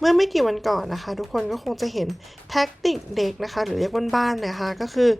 เมื่อไม่กี่วันก่อนนะคะ ทุกคนก็คงจะเห็นแท็กติกเด็กนะคะ หรือเรียกบ้านๆนะคะ ก็คือ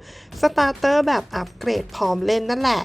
สตาร์เตอร์แบบอัปเกรดพร้อมเล่นนั่นแหละ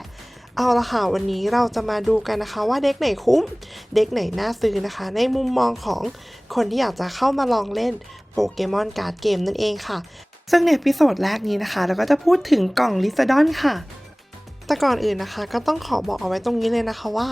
เอาละค่ะ วันนี้เราจะมาดูกันนะคะว่าเด็กไหนคุ้ม เด็กไหนน่าซื้อนะคะ ในมุมมองของคนที่อยากจะเข้ามาลองเล่นโปเกมอนการ์ดเกมนั่นเองค่ะ ซึ่งในพิโซดแรกนี้นะคะ เราก็จะพูดถึงกล่องลิซดอนค่ะ แต่ก่อนอื่นนะคะ ก็ต้องขอบอกเอาไว้ตรงนี้เลยนะคะว่า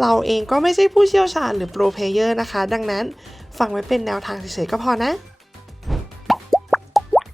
เราเองก็ไม่ใช่ผู้เชี่ยวชาญหรือโปรเพเยอร์นะคะ ดังนั้นฟังไว้เป็นแนวทางเฉยๆก็พอนะ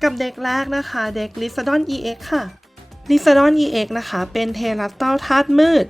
กับเด็กแรกนะคะ เด็ก l i s a d o n EX ค่ะ l i s a d o n EX นะคะ เป็นเทรัสเต้าธาตุมืด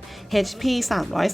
HP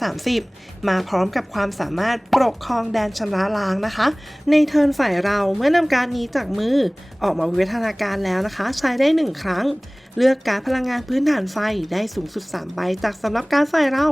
330 มาพร้อมกับความสามารถปกครองแดนชำระล้างนะคะ ในเทิร์นฝ่ายเราเมื่อนำการนี้จากมือออกมาวิวัฒนาการแล้วนะคะ ใช้ได้ 1 ครั้ง เลือกการพลังงานพื้นฐานไฟได้สูงสุด 3 ใบ จากสำหรับการฝ่ายเรา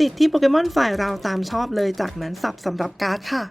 ติดที่โปเกมอนฝ่ายเราตามชอบเลยจากนั้นสับสำหรับการ์ดค่ะ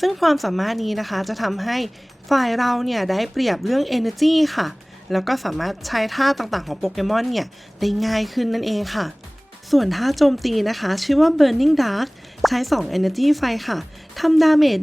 ซึ่งความสามารถนี้นะคะจะทำให้ฝ่ายเราเนี่ยได้เปรียบเรื่อง Energy ค่ะ แล้วก็สามารถใช้ท่าต่างๆของโปเกมอนเนี่ยได้ง่ายขึ้นนั่นเองค่ะ ส่วนท่าโจมตีนะคะ ชื่อว่า Burning Dark ใช้ 2 Energy ไฟค่ะทำดาเมจ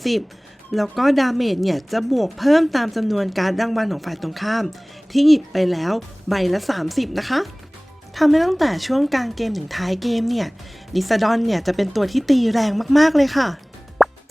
180 แล้วก็ดาเมจเนี่ยจะบวกเพิ่มตามจำนวนการดรางวัลของฝ่ายตรงข้าม ที่หยิบไปแล้วใบละ 30 นะคะทำให้ตั้งแต่ช่วงกลางเกมถึงท้ายเกมเนี่ยดิซาดอนเนี่ยจะเป็นตัวที่ตีแรงมากๆเลยค่ะ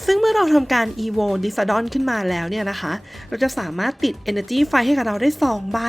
ซึ่งเมื่อเราทำการ evo d i s a d o n ขึ้นมาแล้วเนี่ยนะคะ เราจะสามารถติด energy ไฟให้กับเราได้ 2 ใบ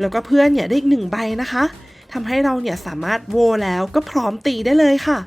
แล้วก็เพื่อนเนี่ยได้อีก 1 ใบนะคะทำให้เราเนี่ยสามารถโวแล้วก็พร้อมตีได้เลยค่ะ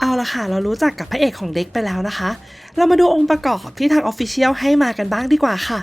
เอาละค่ะเรารู้จักกับพระเอกของเด็กไปแล้วนะคะ เรามาดูองค์ประกอบที่ทาง Official ให้มากันบ้างดีกว่าค่ะ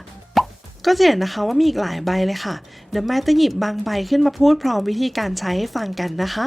ก็จะเห็นนะคะว่ามีอีกหลายใบเลยค่ะ เดี๋ยวแม่จะหยิบบางใบขึ้นมาพูดพร้อมวิธีการใช้ให้ฟังกันนะคะ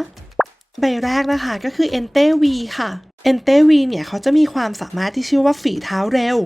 ใบแรกนะคะก็คือ Ente V ค่ะ Ente V เนี่ยเขาจะมีความสามารถที่ชื่อว่าฝีเท้าเร็ว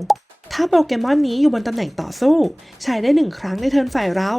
ถ้าโปเกมอนนี้อยู่บนตำแหน่งต่อสู้ ใช้ได้ 1 ครั้งในเทิร์นฝ่ายเรา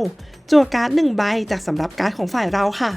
จั่วการ์ด1ใบจากสำหรับการ์ดของฝ่ายเราค่ะ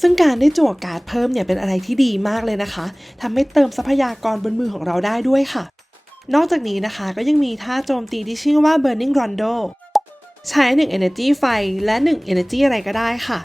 ซึ่งการได้จั่วการ์ดเพิ่มเนี่ยเป็นอะไรที่ดีมากเลยนะคะทำให้เติมทรัพยากรบนมือของเราได้ด้วยค่ะ นอกจากนี้นะคะก็ยังมีท่าโจมตีที่ชื่อว่า Burning Rondo ใช้ 1 Energy ไฟและ 1 Energy อะไรก็ได้ค่ะ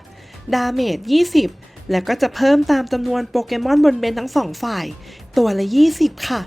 ดาเมจ 20 แล้วก็จะเพิ่มตามจำนวนโปเกมอนบนเบนทั้งสองฝ่าย ตัวละ 20 ค่ะ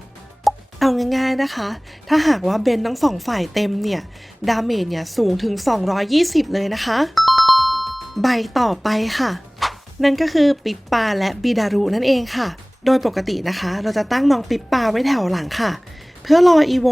เอาง่ายๆนะคะ ถ้าหากว่าเบนทั้งสองฝ่ายเต็มเนี่ย ดาเมจเนี่ยสูงถึง 220 เลยนะคะ ใบต่อไปค่ะ นั่นก็คือปิปปาและบิดารุนั่นเองค่ะ โดยปกตินะคะ เราจะตั้งน้องปิปปาไว้แถวหลังค่ะ เพื่อรออีโว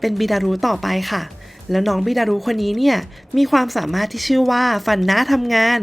เป็นบิดารุต่อไปค่ะ แล้วน้องบิดารุคนนี้เนี่ยมีความสามารถที่ชื่อว่าฟันหน้าทำงาน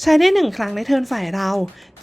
ใช้ได้หนึ่งครั้งในเทิร์นฝ่ายเรา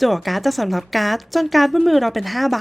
จั่วการ์ดจะสำหรับการ์ดจนการ์ดบนมือเราเป็น 5 ใบ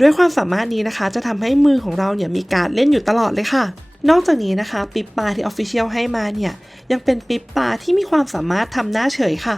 ด้วยความสามารถนี้นะคะ จะทำให้มือของเราเนี่ยมีการ์ดเล่นอยู่ตลอดเลยค่ะ นอกจากนี้นะคะ ปิปปาที่ออฟฟิเชียลให้มาเนี่ย ยังเป็นปิปปาที่มีความสามารถทำหน้าเฉยค่ะ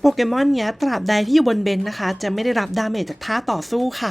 โปเกมอนเนี้ยตราบใดที่อยู่บนเบนนะคะ จะไม่ได้รับดาเมจจากท่าต่อสู้ค่ะ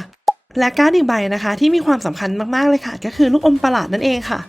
และการ์ดอีกใบนะคะ ที่มีความสำคัญมากๆเลยค่ะ ก็คือลูกอมประหลาดนั่นเองค่ะ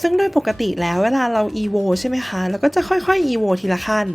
ซึ่งโดยปกติแล้วเวลาเรา EVO ใช่ไหมคะเราก็จะค่อยๆ EVO ทีละขั้น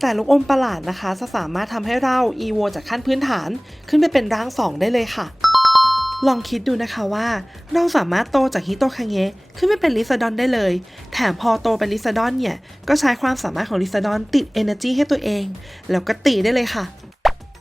แต่ลูกอมประหลาดนะคะ จะสามารถทำให้เรา EVO จากขั้นพื้นฐาน ขึ้นไปเป็นร่าง 2 ได้เลยค่ะ ลองคิดดูนะคะว่า เราสามารถโตจากฮิโตคังเงะขึ้นไปเป็นลิซาดอนได้เลย แถมพอโตเป็นลิซาดอนเนี่ย ก็ใช้ความสามารถของลิซาดอนติด Energy ให้ตัวเอง แล้วก็ตีได้เลยค่ะ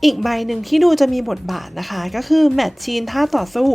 อีกใบหนึ่งที่ดูจะมีบทบาทนะคะ ก็คือแมทชีนท่าต่อสู้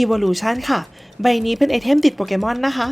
Evolution ค่ะ ใบนี้เป็นไอเทมติดโปเกมอนนะคะ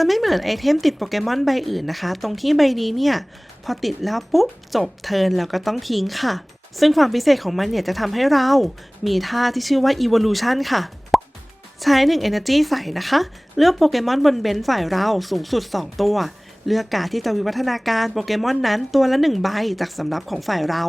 จะไม่เหมือนไอเทมติดโปเกมอนใบอื่นนะคะ ตรงที่ใบนี้เนี่ย พอติดแล้วปุ๊บ จบเทิร์นแล้วก็ต้องทิ้งค่ะ ซึ่งความพิเศษของมันเนี่ยจะทำให้เรา มีท่าที่ชื่อว่า Evolution ค่ะ ใช้ 1 Energy ใส่นะคะ เลือกโปเกมอนบนเบนฝ่ายเราสูงสุด 2 ตัว เลือกการที่จะวิวัฒนาการโปเกมอนนั้นตัวละ 1 ใบจากสำรับของฝ่ายเรา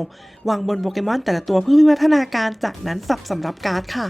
วางบนโปเกมอนแต่ละตัวเพื่อวิวัฒนาการจากนั้นสับสำรับการ์ดค่ะ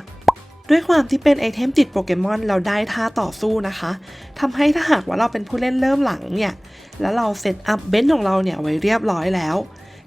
ด้วยความที่เป็นไอเทมติดโปเกมอนเราได้ท่าต่อสู้นะคะทำให้ถ้าหากว่าเราเป็นผู้เล่นเริ่มหลังเนี่ย แล้วเราเซตอัพเบนของเราเนี่ยไว้เรียบร้อยแล้ว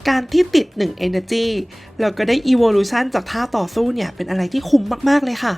การที่ติด 1 Energy แล้วก็ได้ Evolution จากท่าต่อสู้เนี่ยเป็นอะไรที่คุ้มมากๆเลยค่ะ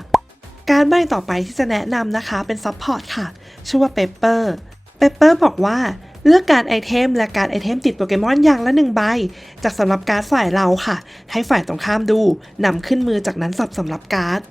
การใบต่อไปที่จะแนะนำนะคะเป็นซัพพอร์ตค่ะ ชื่อว่า Pepper Pepper บอกว่าเลือกการไอเทมและการไอเทมติดโปเกมอนอย่างละหนึ่งใบ จากสำหรับการดฝ่ายเราค่ะ ให้ฝ่ายตรงข้ามดูนำขึ้นมือจากนั้นสับสำหรับการ์ด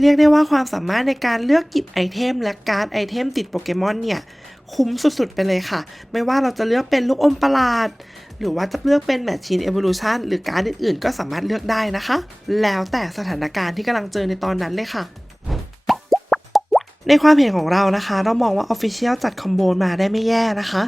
เรียกได้ว่าความสามารถในการเลือกหยิบไอเทมและการ์ดไอเทมติดโปเกมอนเนี่ย คุ้มสุดๆ ไปเลยค่ะ ไม่ว่าเราจะเลือกเป็นลูกอมประหลาด หรือว่าจะเลือกเป็นแมชชีนเอ o ว u ชันหรือการ์ดอื่นๆ ก็สามารถเลือกได้นะคะ แล้วแต่สถานการณ์ที่กำลังเจอในตอนนั้นเลยค่ะในความเห็นของเรานะคะ เรามองว่า Official จัดคอมโบมาได้ไม่แย่นะคะ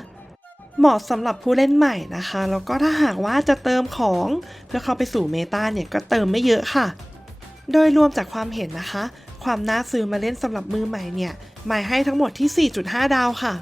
เหมาะสำหรับผู้เล่นใหม่นะคะ แล้วก็ถ้าหากว่าจะเติมของเพื่อเข้าไปสู่เมตาเนี่ยก็เติมไม่เยอะค่ะ โดยรวมจากความเห็นนะคะ ความน่าซื้อมาเล่นสำหรับมือใหม่เนี่ยหมายให้ทั้งหมดที่ 4.5 ดาวค่ะ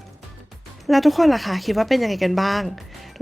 แล้วทุกคนล่ะคะคิดว่าเป็นยังไงกันบ้าง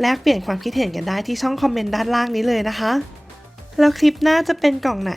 แลกเปลี่ยนความคิดเห็นกันได้ที่ช่องคอมเมนต์ด้านล่างนี้เลยนะคะ แล้วคลิปหน้าจะเป็นกล่องไหน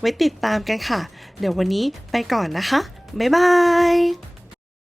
ไว้ติดตามกันค่ะ เดี๋ยววันนี้ไปก่อนนะคะ บ๊ายบาย